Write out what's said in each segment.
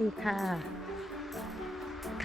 ดีค่ะ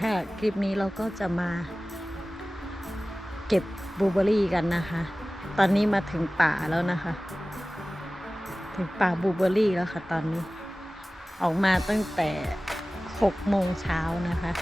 ค่ะ คลิปนี้เราก็จะมา เก็บบลูเบอรี่กันนะคะ ตอนนี้มาถึงป่าแล้วนะคะ ถึงป่าบลูเบอรี่แล้วค่ะ ตอนนี้ ออกมาตั้งแต่หกโมงเช้านะคะ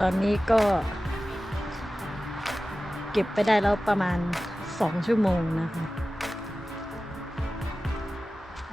ตอนนี้ก็ เก็บไปได้แล้วประมาณสองชั่วโมงนะคะ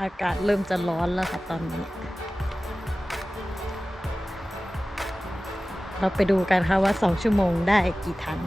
อากาศเริ่มจะร้อนแล้วค่ะตอนนี้ เราไปดูกันค่ะว่าสองชั่วโมงได้กี่ถัง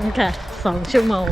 นี่ค่ะสองชั่วโมง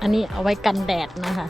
อันนี้เอาไว้กันแดดนะคะ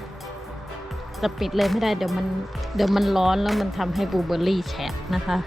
จะปิดเลยไม่ได้เดี๋ยวมันเดี๋ยวมันร้อนแล้วมันทำให้บลูเบอร์รี่แฉะนะคะ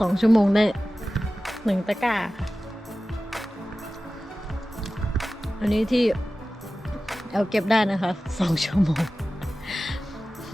สองชั่วโมงได้หนึ่งตะกร้าค่ะ อันนี้ที่เอาเก็บได้นะคะสองชั่วโมง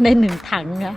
ได้หนึ่งถังค่ะ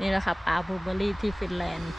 นี่แหละค่ะปลาบลูเบอร์รี่ที่ฟินแลนด์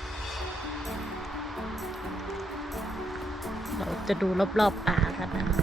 เราจะดูรอบๆป่ากันนะคะ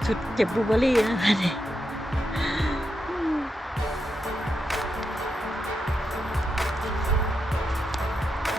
ค่ะชุดเก็บบลูเบอร์รี่นะคะเนี่ย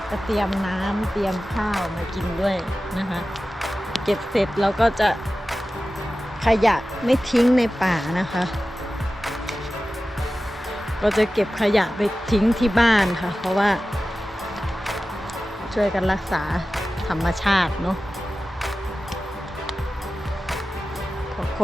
ก็เตรียมน้ำเตรียมข้าวมากินด้วยนะคะ เก็บเสร็จแล้วก็จะขยะไม่ทิ้งในป่านะคะ ก็จะเก็บขยะไปทิ้งที่บ้านค่ะ เพราะว่าช่วยกันรักษาธรรมชาติเนาะ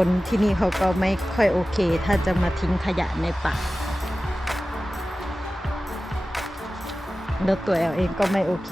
คนที่นี่เขาก็ไม่ค่อยโอเค ถ้าจะมาทิ้งขยะในป่าแล้วตัวแอลเองก็ไม่โอเค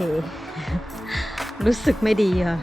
รู้สึกไม่ดีค่ะ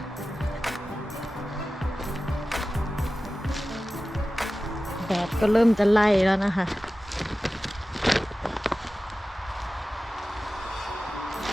แดดก็เริ่มจะไล่แล้วนะคะ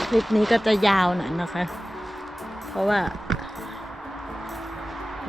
คลิปนี้ก็จะยาวหน่อยนะคะ เพราะว่า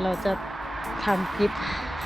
เราจะ ทำคลิป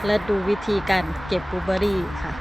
และดูวิธีการเก็บบลูเบอรี่ค่ะ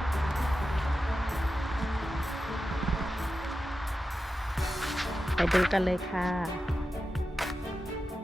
ไปดูกันเลยค่ะ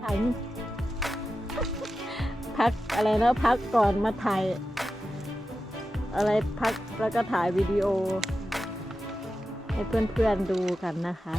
ถ่ายพักอะไรนะพักก่อนมาถ่ายอะไรพักแล้วก็ถ่ายวิดีโอ ให้เพื่อนๆดูกันนะคะ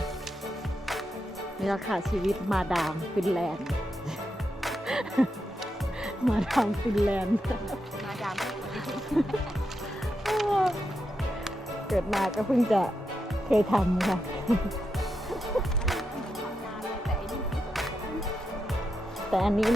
นี่แหละค่ะชีวิตมาดามฟินแลนด์ มาดามฟินแลนด์ มาดามให้เกิดมาก็เพิ่งจะเคยทำค่ะทำงานเลยแต่ไอ้นี่ไม่สมควรแต่อันนี้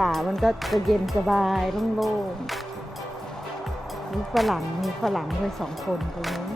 ป่ามันก็จะเย็นสบายโล่งๆมีฝรั่งมีฝรั่งด้วยสองคนตรงนี้น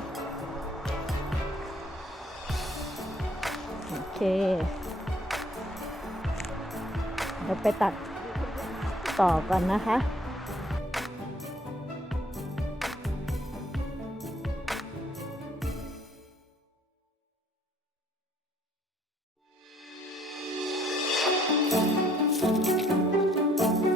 โอเคเราไปตัด ต่อก่อนนะคะ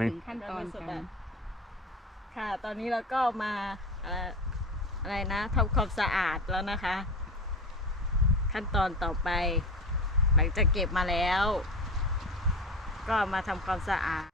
ถึงขั้นตอนการค่ะ ตอนนี้เราก็มาเอ่ออะไรนะทำความสะอาดแล้วนะคะ ขั้นตอนต่อไป หลังจากเก็บมาแล้ว ก็มาทำความสะอาด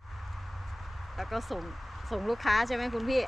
แล้วก็ส่งส่งลูกค้าใช่ไหมคุณพี่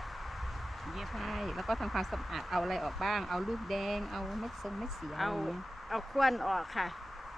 เย็บให้แล้วก็ทำความสะอาดเอาอะไรออกบ้าง เอาลูกแดง เอาเม็ดทรงเม็ดเสียเอาอะไรเงี้ยเอาควนออกค่ะ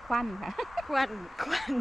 ควันค่ะ ควนควน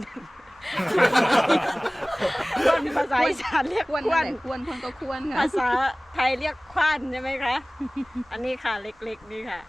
ควนภาษาอีสานเรียกคควนวนั่นนแหละควนควนก็ควนค่ะภาษาไทยเรียกควันใช่ไหมคะ อันนี้ค่ะเล็กๆนี่ค่ะ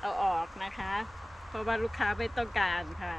เอาออกนะคะ เพราะว่าลูกค้าไม่ต้องการค่ะ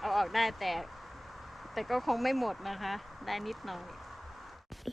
เอาออกได้แต่ แต่ก็คงไม่หมดนะคะ ได้นิดหน่อย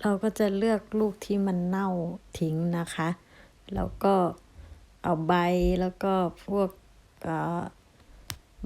เราก็จะเลือกลูกที่มันเน่าทิ้งนะคะ แล้วก็เอาใบแล้วก็พวกเอ่อ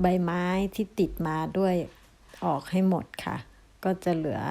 ใบไม้ที่ติดมาด้วยออกให้หมดค่ะ ก็จะเหลือ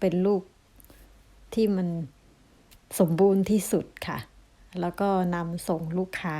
เป็นลูกที่มันสมบูรณ์ที่สุดค่ะ แล้วก็นำส่งลูกค้า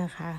นะคะ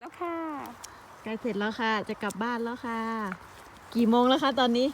แล้วค่ะใกล้เสร็จแล้วค่ะ จะกลับบ้านแล้วค่ะ กี่โมงแล้วคะตอนนี้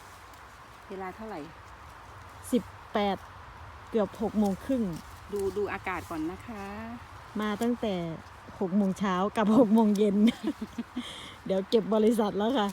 เวลาเท่าไหร่สิบแปดเกือบหกโมงครึ่ง ดูดูอากาศก่อนนะคะ มาตั้งแต่ หกโมงเช้ากับหกโมงเย็น เดี๋ยวเก็บบริษัทแล้วค่ะ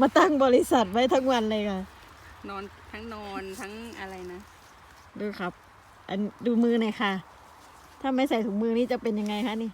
มาตั้งบริษัทไว้ทั้งวันเลยค่ะ นอนทั้งนอนทั้งอะไรนะ ดูครับ อันดูมือหน่อยค่ะ ถ้าไม่ใส่ถุงมือนี่จะเป็นยังไงคะนี่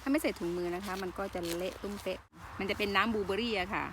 ถ้าไม่ใส่ถุงมือนะคะ มันก็จะเละตุ้มเป๊ะ มันจะเป็นน้ำบลูเบอร์รี่อะค่ะ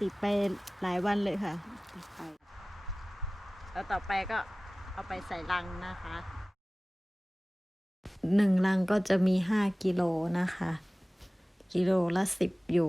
ติดไปหลายวันเลยค่ะไปแล้วต่อไปก็เอาไปใส่ลังนะคะ หนึ่งลังก็จะมีห้ากิโลนะคะ กิโลละสิบยู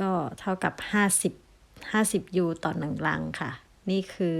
ก็เท่ากับห้าสิบห้าสิบยูต่อหนึ่งลังค่ะ นี่คือ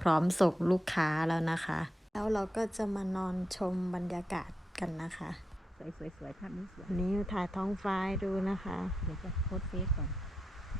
พร้อมส่งลูกค้าแล้วนะคะ แล้วเราก็จะมานอนชมบรรยากาศกันนะคะ สวยสวยสวยภาพนี้สวยวันนี้ถ่ายท้องฟ้าให้ดูนะคะ เดี๋ยวจะโพสต์เฟซก่อน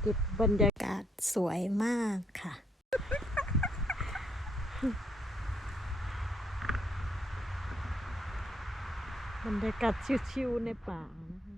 เก็บบรรยากาศสวยมากค่ะ บรรยากาศชิวๆในป่านะคะ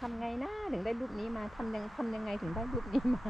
ทำไงนะถึงได้รูปนี้มาทำยังทำยังไงถึงได้รูปนี้มา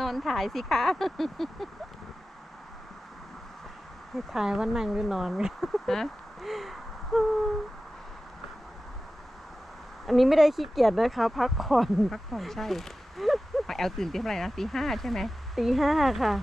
นอนถ่ายสิคะให้ทายว่านั่งหรือนอนกันฮะอันนี้ไม่ได้ขี้เกียจนะคะ พักผ่อนพักผ่อนใช่ไปเอาตื่นตีเท่าไหร่นะตีห้าใช่ไหมตีห้าค่ะ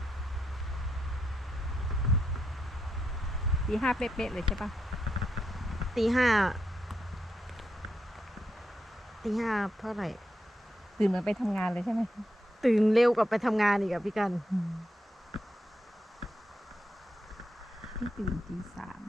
ตีห้าเป๊ะๆเลยใช่ปะตีห้าตีห้าเท่าไหร่ ตื่นเหมือนไปทำงานเลยใช่ไหมตื่นเร็วกว่าไปทำงานอีกอะพี่กันที่ตื่นตีสาม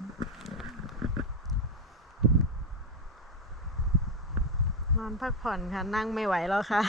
นอนพักผ่อนค่ะ นั่งไม่ไหวแล้วค่ะ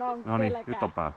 น้องเอานี่เป็ละคือกันตบปาก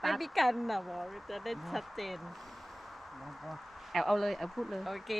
ให้พี่กันนะบอกจะได้ชัดเจน แอบเอาเลยเอาพูดเลย โอเค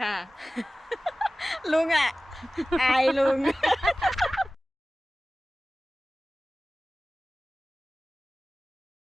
ค่ะ ลุงอะอายลุง